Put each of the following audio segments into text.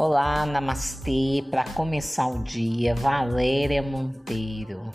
Olá, namastê. Para começar o dia, Valéria Monteiro.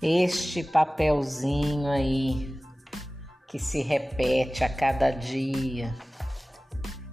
Este papelzinho aí que se repete a cada dia,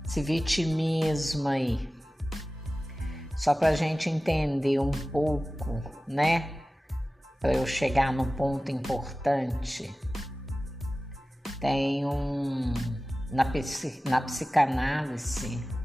esse vitimismo aí, só para a gente entender um pouco, né? Para eu chegar no ponto importante. Tem um na, na psicanálise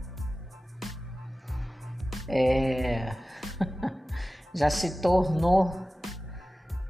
é, já se tornou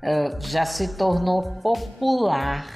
é, já se tornou popular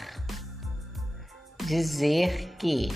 dizer que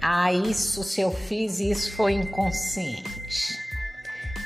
ah, isso se eu fiz isso foi inconsciente.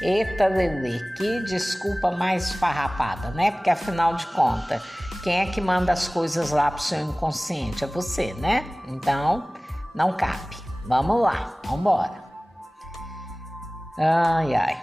Eita, Lili, que desculpa mais farrapada, né? Porque afinal de contas, quem é que manda as coisas lá pro seu inconsciente? É você, né? Então, não cabe. Vamos lá, vamos embora. Ai, ai.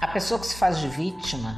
A pessoa que se faz de vítima,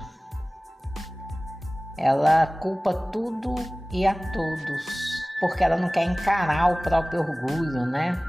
ela culpa tudo e a todos, porque ela não quer encarar o próprio orgulho, né?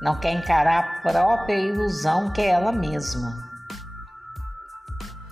Não quer encarar a própria ilusão que é ela mesma.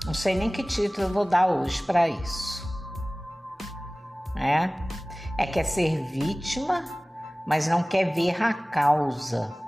Não sei nem que título eu vou dar hoje para isso. É? É quer ser vítima, mas não quer ver a causa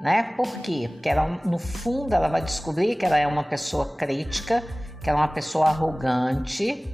né? Por quê? Porque ela, no fundo ela vai descobrir que ela é uma pessoa crítica, que ela é uma pessoa arrogante,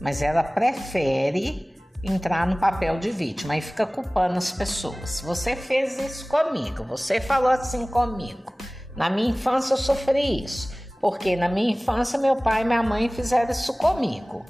mas ela prefere entrar no papel de vítima e fica culpando as pessoas. Você fez isso comigo, você falou assim comigo. Na minha infância eu sofri isso, porque na minha infância meu pai e minha mãe fizeram isso comigo.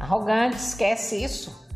Arrogante, esquece isso.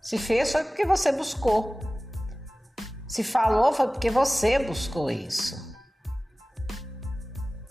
Se fez foi porque você buscou. Se falou, foi porque você buscou isso.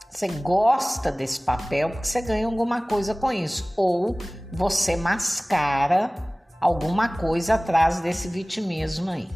Você gosta desse papel porque você ganha alguma coisa com isso. Ou você mascara alguma coisa atrás desse vitimismo aí.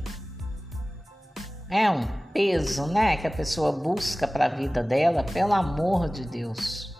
É um peso, né, que a pessoa busca para a vida dela, pelo amor de Deus.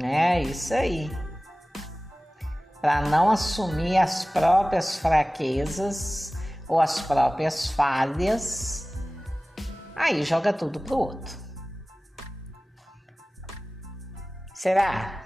É isso aí para não assumir as próprias fraquezas ou as próprias falhas, aí joga tudo pro outro. Será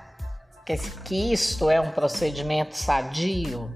que, isto é um procedimento sadio?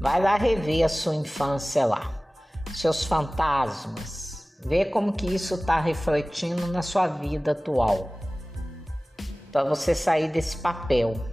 Vai lá rever a sua infância lá, seus fantasmas, ver como que isso está refletindo na sua vida atual, para você sair desse papel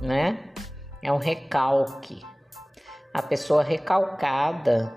né? É um recalque. A pessoa recalcada,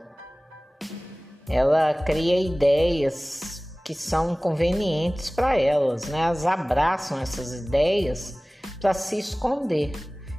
ela cria ideias que são convenientes para elas, né? Elas abraçam essas ideias para se esconder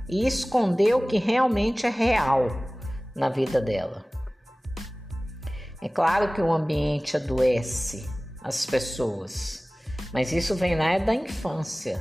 e esconder o que realmente é real na vida dela. É claro que o ambiente adoece as pessoas, mas isso vem lá da infância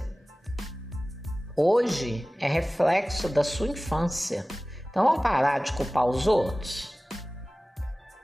hoje é reflexo da sua infância. Então vamos parar de culpar os outros.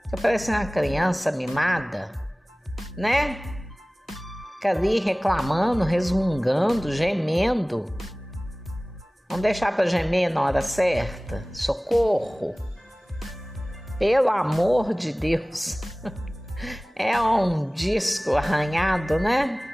Você parece uma criança mimada, né? Fica ali reclamando, resmungando, gemendo. Vamos deixar para gemer na hora certa? Socorro! Pelo amor de Deus! É um disco arranhado, né?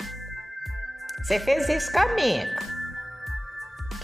Você fez isso comigo.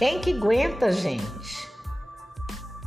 Quem que aguenta, gente?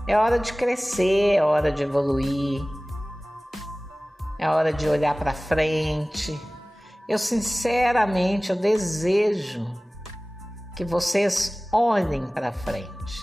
É hora de crescer, é hora de evoluir, é hora de olhar para frente. Eu sinceramente eu desejo que vocês olhem para frente.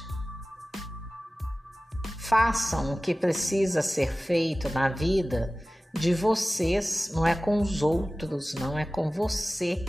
Façam o que precisa ser feito na vida de vocês, não é com os outros, não é com você.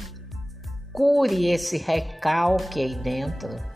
Cure esse recalque aí dentro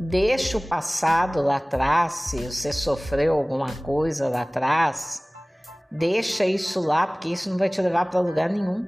Deixa o passado lá atrás, se você sofreu alguma coisa lá atrás, deixa isso lá, porque isso não vai te levar para lugar nenhum.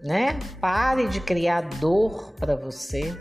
Né? Pare de criar dor para você.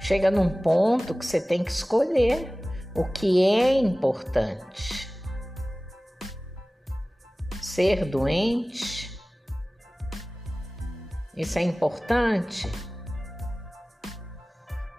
Chega num ponto que você tem que escolher o que é importante. Ser doente Isso é importante.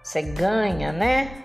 Você ganha, né?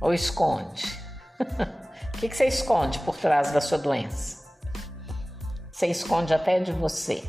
Ou esconde? o que, que você esconde por trás da sua doença? Você esconde até de você.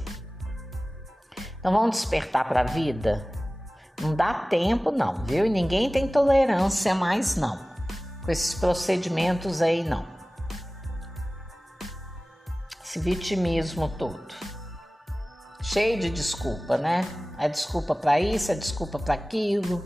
Então vamos despertar para a vida? Não dá tempo, não, viu? E ninguém tem tolerância mais, não. Com esses procedimentos aí, não. Esse vitimismo todo. Cheio de desculpa, né? É desculpa para isso, é desculpa para aquilo.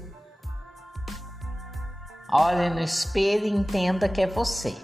Olhe no espelho e entenda que é você.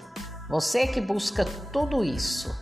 Você que busca tudo isso.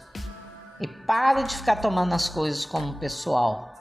E pare de ficar tomando as coisas como pessoal.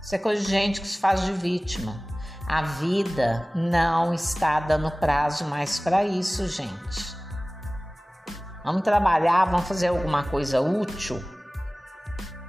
Isso é coisa de gente que se faz de vítima. A vida não está dando prazo mais para isso, gente. Vamos trabalhar, vamos fazer alguma coisa útil,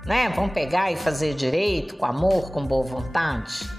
né? Vamos pegar e fazer direito, com amor, com boa vontade,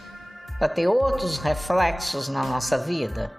para ter outros reflexos na nossa vida.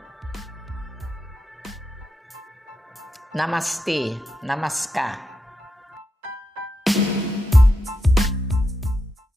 Namastê, namaskar.